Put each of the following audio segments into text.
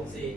วก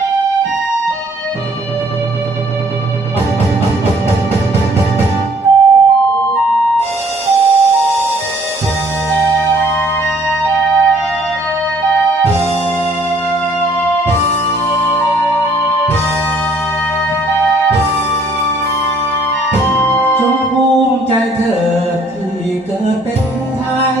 เถิดที่เกิดเป็นไทย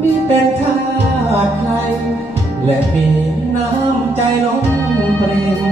มีเป็นทาสใครและมีน้ำใจล้นเปร่ง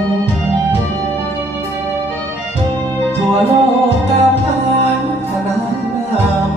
ทั่วโลกก้าวผ่านขนานนาม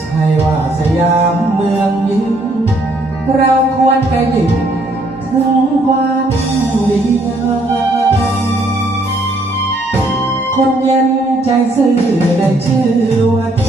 ใช่ว่าสยามเมืองยิ้มเราควรกระยิ่งถึงความ คนเย็นใจซื่อได้ชื่อว่า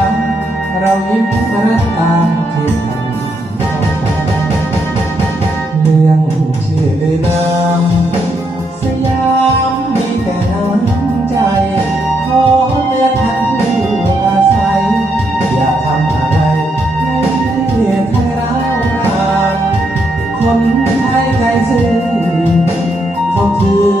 เขาถือ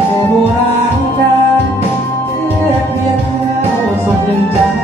แต่โบราณการแค่เพียงข้าสุกหนึ่งจาน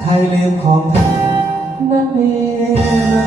ไทยลืมของไทยนั่นเอ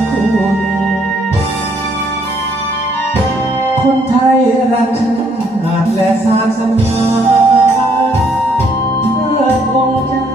งคุณคนไทยรักชาติและศาสนาเพื่องค์เจ้า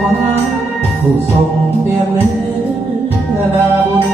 ฟ้าผู้ทรงเตรียมเนื้อนาบุญ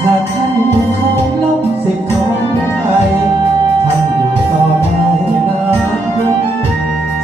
ถ้าท่าน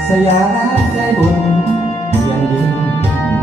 สยามใจบุญยังยิ่ง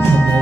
เสมอ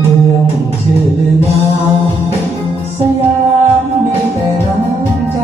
เมืองชื่อลือนามสยามมีแต่น้ำใจ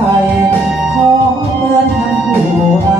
ขอเตือนท่านผู้อา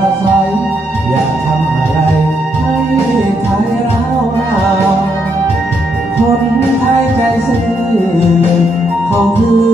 ไทยใจซื่อเขาคือ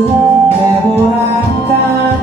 แต่โบราณกาล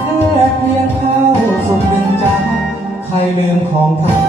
แค่เพียงเข้าสุดหนึ่งจานใครลืมของท่าน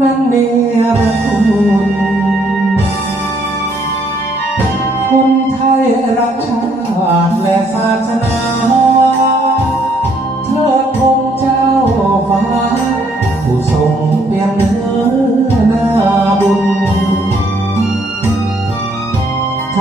นั้นเนรคุณคนไทยรักชาติและศาสนา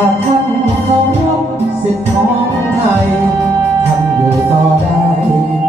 ถ้าท่านเคารพสิทธิของไทยท่านอยู่ต่อได้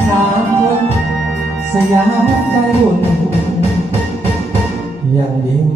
ตานทนสยามใจบุญยังยิ้ม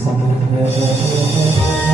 เสมอ